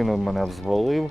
спину мене взвалив.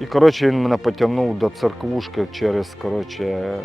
І коротше, він мене потягнув до церквушки через, коротше,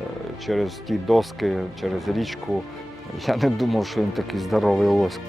через ті доски, через річку. Я не думав, що він такий здоровий лоск.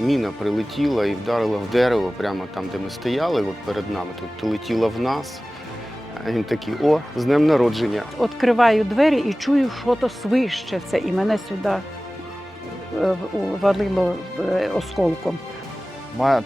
Міна прилетіла і вдарила в дерево прямо там, де ми стояли, от перед нами. Тут прилетіла в нас. А він такий, о, з днем народження. Відкриваю двері і чую, що то свище це, і мене сюди е, валило е, осколком.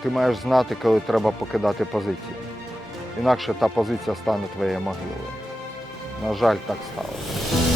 Ти маєш знати, коли треба покидати позицію. Інакше та позиція стане твоєю могилою. На жаль, так сталося.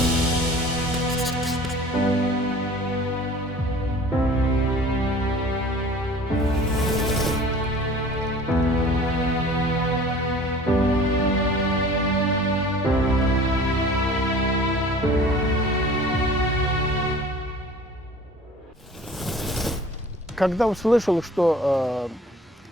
Когда услышал, что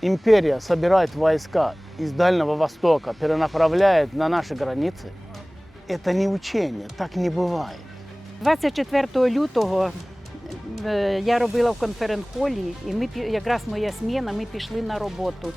э, империя собирает войска из Дальнего Востока, перенаправляет на наши границы, это не учение, так не бывает. 24 лютого е, я робила в конференц-холі, і ми пі- якраз моя зміна, ми пішли на роботу.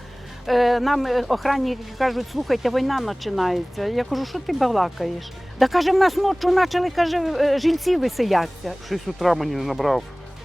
Е, Нам е, охранники кажуть, слухайте, війна починається. Я кажу, що ти балакаєш? Да каже, в нас ночі почали каже, е, жильці виселятися. В 6 утра мені набрав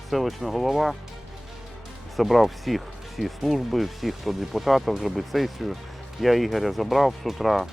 селищна голова, зібрав всіх, всі служби, всіх, хто депутатів, зробив сесію. Я Ігоря забрав з утра,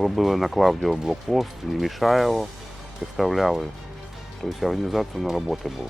робили на Клавдіо блокпост, Немішаєво, виставляли. Тобто організація на роботі була.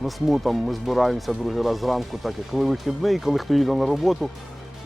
На СМУ там ми збираємося другий раз зранку, так як коли вихідний, коли хто їде на роботу.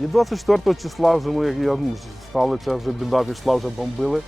І 24 числа вже ми, як ну, стали, це вже біда пішла, вже бомбили.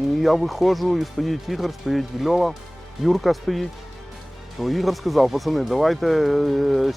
І я виходжу і стоїть Ігор, стоїть Льова, Юрка стоїть. То Ігор сказав, пацани, давайте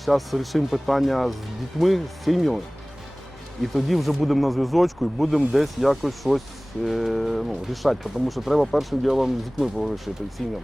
зараз рішимо питання з дітьми, з сім'ями. І тоді вже будемо на зв'язочку і будемо десь якось щось е, ну, рішати, тому що треба першим ділом з дітьми порішити, з сім'ями.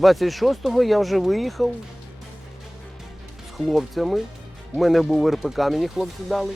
26-го я вже виїхав з хлопцями. У мене був РПК, мені хлопці дали.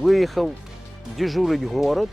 Виїхав дежурить город.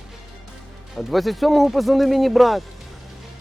А 27-го позвонив мені брат.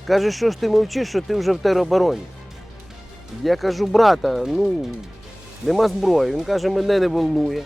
Каже, що ж ти мовчиш, що ти вже в теробороні. Я кажу, брата, ну нема зброї. Він каже, мене не волнує.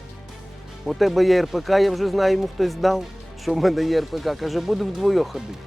У тебе є РПК, я вже знаю, йому хтось дав, що в мене є РПК. Каже, буде вдвоє ходити.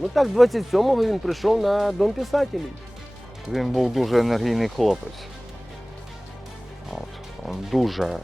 Ну так, 27-го він прийшов на Дом писателів. Він був дуже енергійний хлопець. От. Дуже. Е,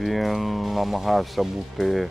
Він намагався бути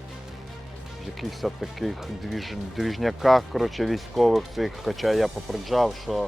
в якихось таких двіж... двіжняках коротше, військових цих, хоча я попереджав, що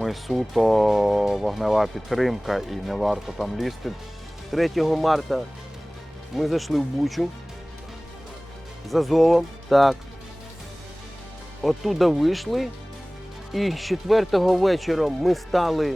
ми суто вогнева підтримка і не варто там лізти. 3 марта ми зайшли в Бучу за Азовом. Так. Оттуда вийшли. І з 4 вечора ми стали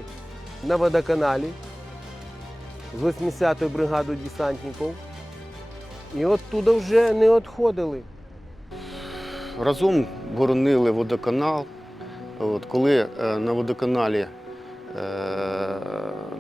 на водоканалі з 80-ю бригадою десантників. І оттуда вже не відходили. Разом боронили водоканал. От, коли е, на водоканалі е,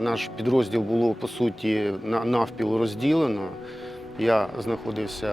наш підрозділ було по суті на- навпіл розділено, я знаходився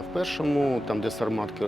в першому, там де Сармат е,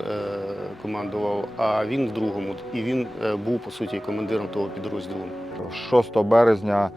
командував, а він в другому. І він е, був по суті командиром того підрозділу. 6 березня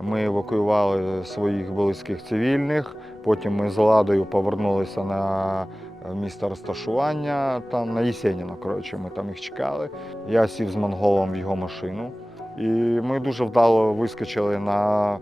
ми евакуювали своїх близьких цивільних. Потім ми з Ладою повернулися на місце розташування, там на Єсеніно, коротше, ми там їх чекали. Я сів з монголом в його машину. І ми дуже вдало вискочили на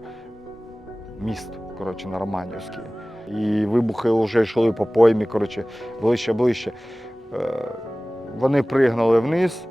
міст, коротше, на Романівський. І вибухи вже йшли по поймі, коротше, ближче, ближче. Е, Вони пригнули вниз.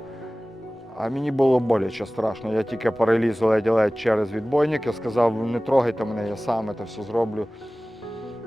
А мені було боляче страшно. Я тільки переліз ледь-ледь через відбойник. Я сказав, не трогайте мене, я сам це все зроблю.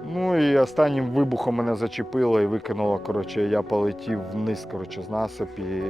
Ну і останнім вибухом мене зачепило і викинуло. Коротше, я полетів вниз коротше, з насип і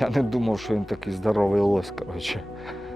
я не думав, що він такий здоровий лось. Коротше.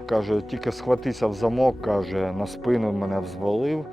Каже, тільки схватився в замок, каже, на спину мене взвалив.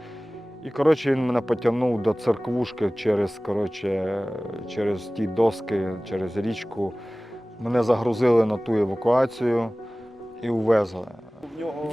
І коротше, він мене потягнув до церквушки через, коротше, через ті доски, через річку. Мене загрузили на ту евакуацію і увезли.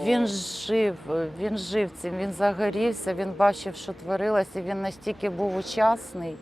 Він жив, він жив цим, він загорівся, він бачив, що творилося, він настільки був учасний.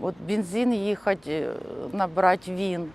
От бензин їхати, набрати він.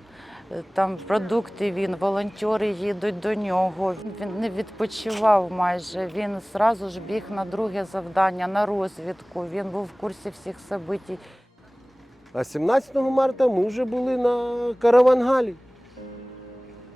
Е, Там продукти він, волонтери їдуть до нього. Він не відпочивав майже. Він зразу ж біг на друге завдання, на розвідку. Він був в курсі всіх событий. А 17 марта ми вже були на Каравангалі.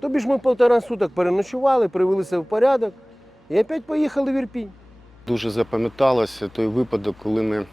Тобі ж ми півтора суток переночували, привелися в порядок і опять поїхали в Ірпінь. Дуже запам'яталося той випадок, коли ми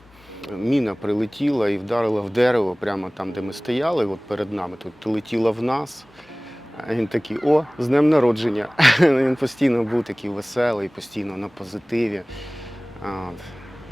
міна прилетіла і вдарила в дерево прямо там, де ми стояли, от перед нами. Тут летіла в нас. А він такий, о, з днем народження. Він постійно був такий веселий, постійно на позитиві.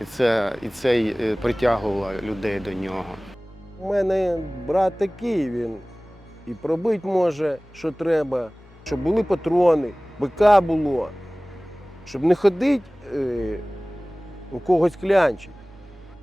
І це, і це е, притягувало людей до нього. У мене брат такий, він і пробити може, що треба, щоб були патрони, БК було, щоб не ходити е, у когось клянчить.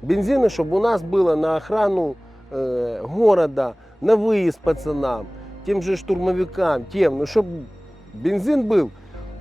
Бензину, щоб у нас було на охрану е, города, на виїзд пацанам, тим же штурмовикам, тем, ну щоб бензин був.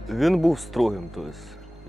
Він був строгим, тобто,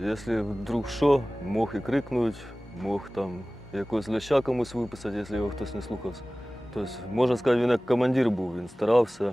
якщо вдруг що, мог і крикнути, мог там якогось леща комусь виписати, якщо його хтось не слухався. Тобто, можна сказати, він як командир був, він старався.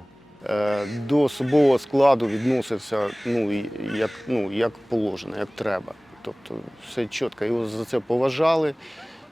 Е, До особового складу відносився ну, як, ну, як положено, як треба. Тобто все чітко. Його за це поважали.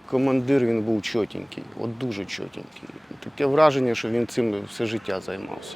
Командир він був чотенький, от дуже чотенький. Таке враження, що він цим все життя займався.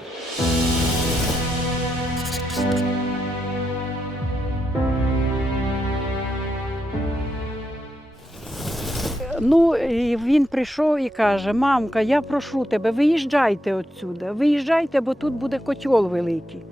Ну, і він прийшов і каже: мамка, я прошу тебе, виїжджайте отсюди, виїжджайте, бо тут буде котел великий.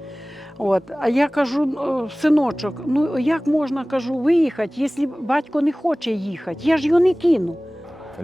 От. А я кажу, «Ну, синочок, ну як можна кажу, виїхати, якщо батько не хоче їхати? Я ж його не кину.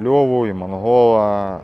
Льову і Монгола.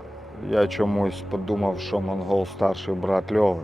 Я чомусь подумав, що Монгол старший брат Льови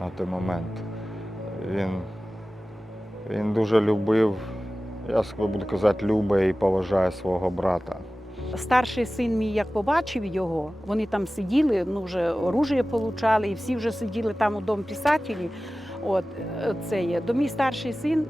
на той момент. Він, він дуже любив, я буду казати, любить і поважає свого брата. Старший син мій, як побачив його, вони там сиділи, ну вже оружие получали, і всі вже сиділи там у дом писателі. От е, це є. До мій старший син,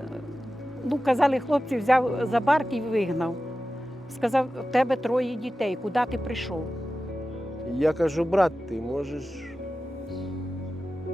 ну казали, хлопці, взяв за барк і вигнав. Сказав, у тебе троє дітей, куди ти прийшов? Я кажу, брат, ти можеш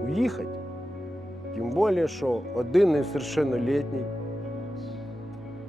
уїхати. Тим більше, що один несовершеннолітній.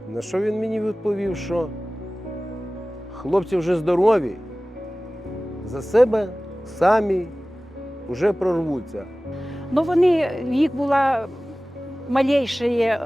На що він мені відповів, що хлопці вже здорові, за себе самі вже прорвуться. Ну вони, їх була малейше е,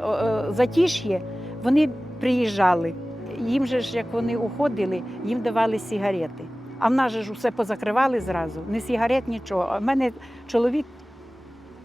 затиш'я, вони приїжджали. Їм же ж, як вони уходили, їм давали сигарети. А в нас же ж усе позакривали зразу, не сигарет, нічого. А в мене чоловік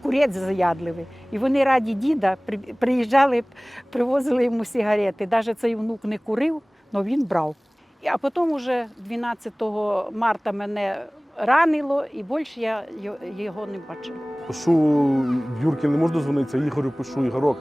курець заядливий. І вони раді діда приїжджали, привозили йому сигарети. Навіть цей внук не курив, але він брав. А потім уже 12 марта мене ранило, і більше я його не бачила. Пишу Юрки, не можу дозвонитися, Ігорю пишу, Ігорок.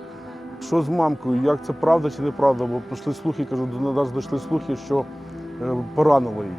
Що з мамкою? Як це правда чи неправда? Бо прийшли слухи, кажу, до нас дійшли слухи, що е, поранило її.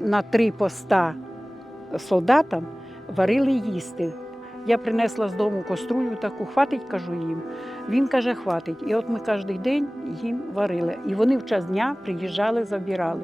на три поста солдатам варили їсти. Я принесла з дому каструлю таку, хватить, кажу їм. Він каже, хватить. І от ми кожен день їм варили. І вони в час дня приїжджали, забирали.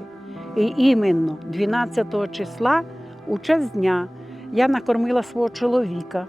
І іменно 12 числа, у час дня, я накормила свого чоловіка.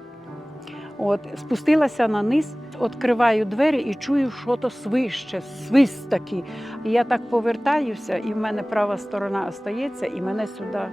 От, спустилася на низ, відкриваю двері і чую, що то свище, свист такий. І я так повертаюся, і в мене права сторона остається, і мене сюди е,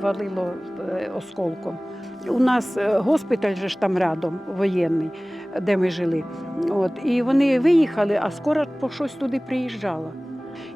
валило е, осколком. У нас е, госпіталь же ж там рядом, воєнний, де ми жили. От, і вони виїхали, а скоро щось туди приїжджало.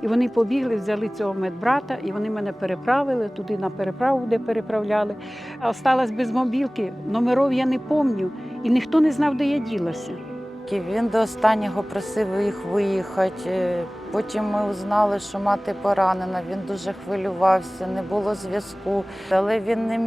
І вони побігли, взяли цього медбрата, і вони мене переправили туди на переправу, де переправляли. А Осталась без мобілки, номеров я не пам'ятаю, і ніхто не знав, де я ділася. І Він до останнього просив їх виїхати. Е, Потім ми узнали, що мати поранена. Він дуже хвилювався, не було зв'язку. Але він не,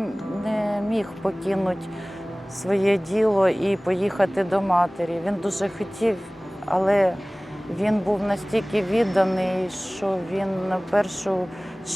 не міг покинути своє діло і поїхати до матері. Він дуже хотів, але він був настільки відданий, що він на першу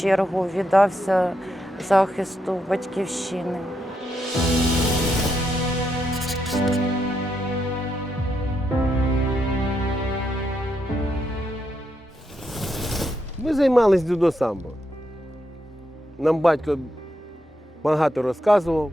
чергу віддався захисту батьківщини. Ми займалися дзюдо самбо. Нам батько багато розказував,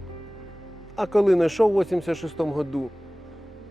А коли знайшов у 86-му году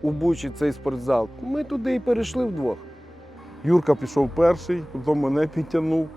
у Бучі цей спортзал, ми туди і перейшли вдвох. Юрка пішов перший, потім мене підтягнув.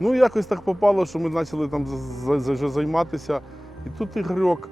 Ну, якось так попало, що ми почали там вже займатися. І тут Ігорьок.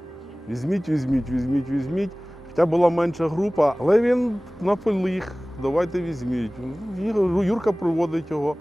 Візьміть, візьміть, візьміть, візьміть. Хоча була менша група, але він наполіг, давайте візьміть. Ну, Юрка проводить його.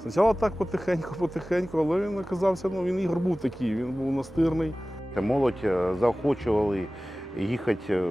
Спочатку так потихеньку, потихеньку, але він оказався, ну він Ігор був такий, він був настирний. Молодь е, заохочували їхати е,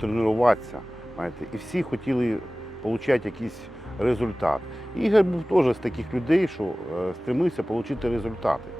тренуватися. Знаєте, і всі хотіли отримати якийсь результат. Ігор був теж з таких людей, що е, стремився отримати результати.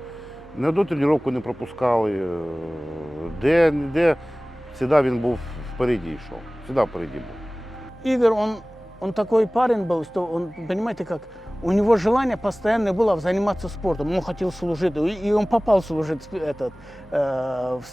Ні одну тренування не пропускали, де ніде завжди він був впереді йшов. Завжди впереді був. Игорь, он, он такой парень был, что он, понимаете как, у него желание постоянно было заниматься спортом, он хотел служить, и, и он попал служить в этот, э, в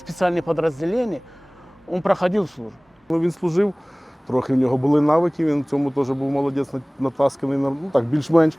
специальное подразделение, он проходил службу. Коли він служив, трохи в нього були навики, він в цьому теж був молодець, на- натасканий, на- ну так, більш-менш.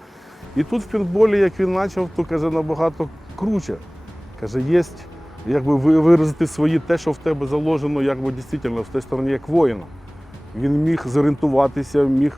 І тут в пінболі, як він почав, то каже, набагато круче. Каже, є якби ви- виразити свої те, що в тебе заложено, якби дійсно в тій стороні, як воїна. Він міг зорієнтуватися, міг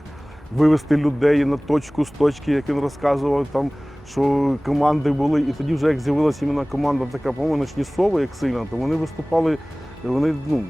вивести людей на точку з точки, як він розказував, там, що команди були. І тоді вже як з'явилася іменно команда така, по-моєму, ночні сови, як сильна, то вони виступали, вони ну,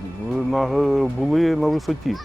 на, були на висоті.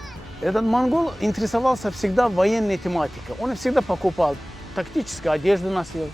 Этот монгол интересовался всегда военной тематикой. Он всегда покупал тактическую одежду носил.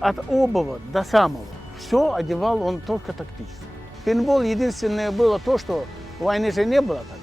От обуви до самого. Все одевал он только тактически. Пейнтбол единственное было то, что войны же не было тогда.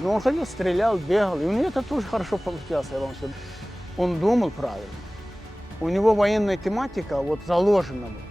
Но он ходил, стрелял, бегал. И у него это тоже хорошо получалось, я вам скажу. Он думал правильно. У него военная тематика вот заложена. была.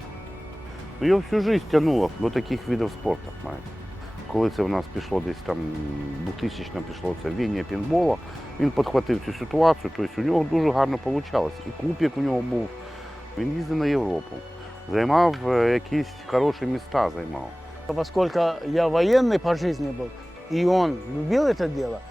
Ну, його всю життя тягнуло до таких видів спорту. Знаєте. Коли це в нас пішло десь там 2000 пішло це віння пінбола, він підхватив цю ситуацію, тобто у нього дуже гарно вийшло. І клуб, як у нього був, він їздив на Європу, займав е, якісь хороші міста, займав. Поскольку я военный по жизни был, и он любил это дело,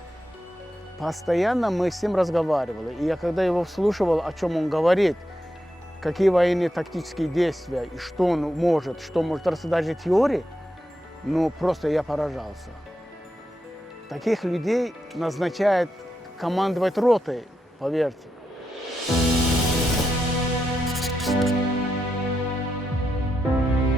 постоянно мы с ним разговаривали. И я когда его вслушивал, о чем он говорит, какие военные тактические действия, и что он может, что может рассказать теории, ну просто я поражался. Таких людей назначает командовать ротой, поверьте.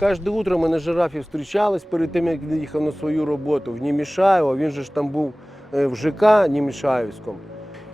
Кожне утро ми на жирафі зустрічались перед тим, як він їхав на свою роботу в Німішаєво. Він же ж там був е, в ЖК Німішаївському.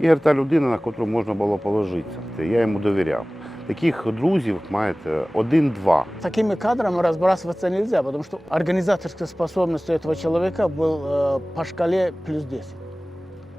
Ігор та людина, на яку можна було положитися. Я йому довіряв. Таких друзів, маєте, один-два. Такими кадрами разбрасываться нельзя, потому что организаторская способность у этого человека был э, по шкале плюс 10.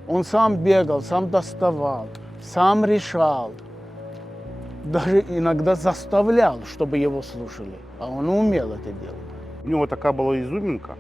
Он сам бегал, сам доставал, сам решал, даже иногда заставлял, чтобы его слушали. А он умел это делать. У нього така була ізюмінка,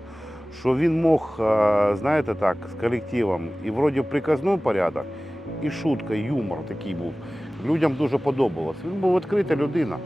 що він мог, е, знаєте так, з колективом і вроді приказний порядок, і шутка, і юмор такий був. Людям дуже подобалось. Він був відкрита людина.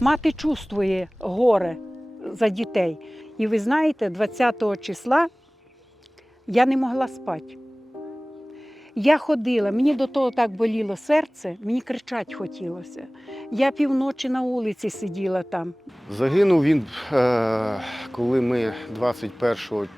Мати чувствує горе за дітей. І ви знаєте, 20 числа я не могла спати. Я ходила, мені до того так боліло серце, мені кричати хотілося. Я півночі на вулиці сиділа там. Загинув він, е, коли ми 21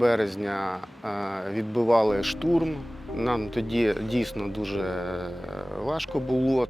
березня е, відбивали штурм. Нам тоді дійсно дуже е, важко було.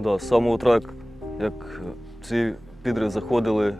Да, з самого утра, як- як ці підри заходили,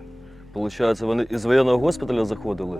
виходить, вони із воєнного госпіталя заходили.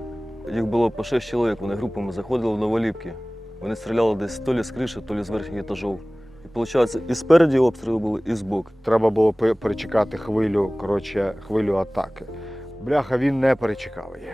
Їх було по 6 чоловік, вони групами заходили в Новоліпки. Вони стріляли десь то лі з криші, то лі з верхніх етажів. І виходить, і спереді обстріли були, і збоку. Треба було перечекати хвилю, коротше, хвилю атаки. Бляха, він не перечекав її.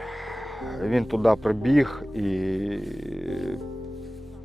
Він туди прибіг і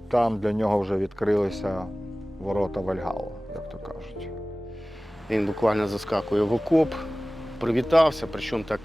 там для нього вже відкрилися ворота Вальгалу, як то кажуть. Він буквально заскакує в окоп, привітався, причому так,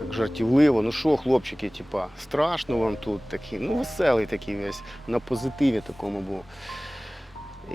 так жартівливо. Ну що, хлопчики, типа, страшно вам тут такий, ну веселий такий весь, на позитиві такому був.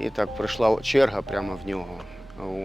І так прийшла черга прямо в нього.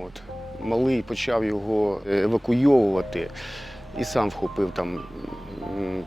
От. Малий почав його евакуйовувати і сам вхопив там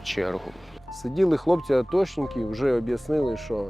чергу. Сиділи хлопці атошники, вже об'яснили, що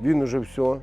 він уже все.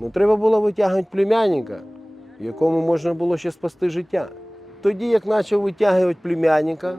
Ну треба було витягувати племянника, якому можна було ще спасти життя. Тоді, як почав витягувати племянника,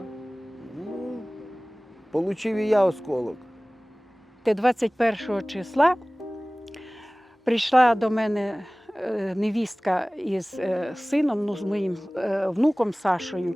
ну, отримав і я осколок. Те 21 числа прийшла до мене е, невістка із е, сином, ну, з моїм е, внуком Сашою.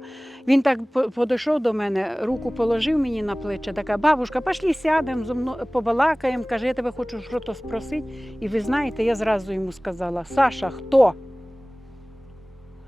Він так по- подійшов до мене, руку положив мені на плече, така бабушка, пошли сядемо, побалакаємо, каже, я тебе хочу щось спросити. І ви знаєте, я зразу йому сказала: Саша, хто?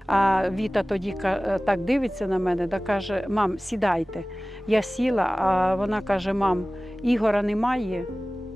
А Віта тоді ка- е, так дивиться на мене, да каже: мам, сідайте. Я сіла, а вона каже: мам, Ігора немає,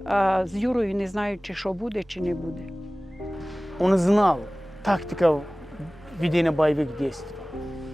а з Юрою не знають, чи що буде, чи не буде. Он знал тактика ведения боевых действий.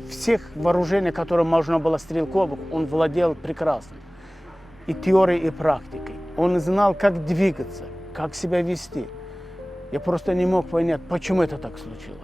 Всех вооружений, которые можно было стрелковых, он владел прекрасно. И теорией, и практикой. Он знал, как двигаться, как себя вести. Я просто не мог понять, почему это так случилось.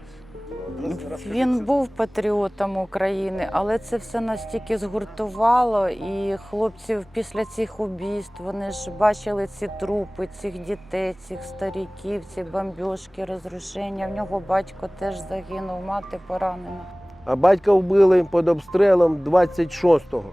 Він був патріотом України, але це все настільки згуртувало, і хлопців після цих убійств вони ж бачили ці трупи, цих дітей, цих стариків, ці бомбіжки, розрушення. В нього батько теж загинув, мати поранена. А батька вбили під обстрілом 26-го.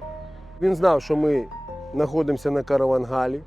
Він знав, що ми знаходимося на Каравангалі.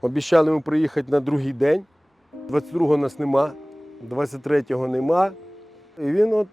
Обіцяли ми приїхати на другий день. 22-го нас нема, 23-го нема. І він от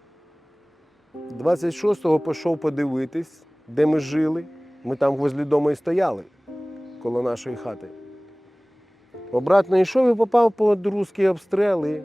26-го пішов подивитись, де ми жили. Ми там возле дому і стояли, коло нашої хати. Обратно йшов і попав під русський обстріл. І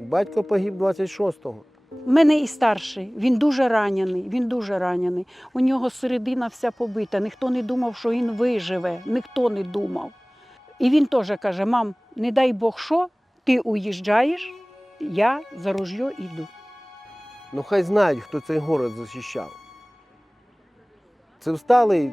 батько погиб 26-го. У мене і старший, він дуже ранений, він дуже ранений. У нього середина вся побита. Ніхто не думав, що він виживе. Ніхто не думав. І він теж каже: мам, не дай Бог що, ти уїжджаєш, я за ружьо йду. Ну хай знають, хто цей город захищав. Це встали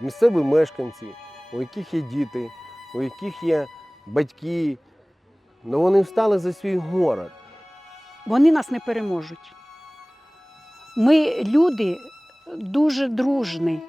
місцеві мешканці, у яких є діти, у яких є батьки. Ну вони встали за свій город. Вони нас не переможуть. Ми люди дуже дружні,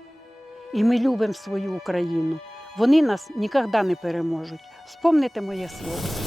і ми любимо свою Україну. Вони нас ніколи не переможуть. Вспомните моє слово.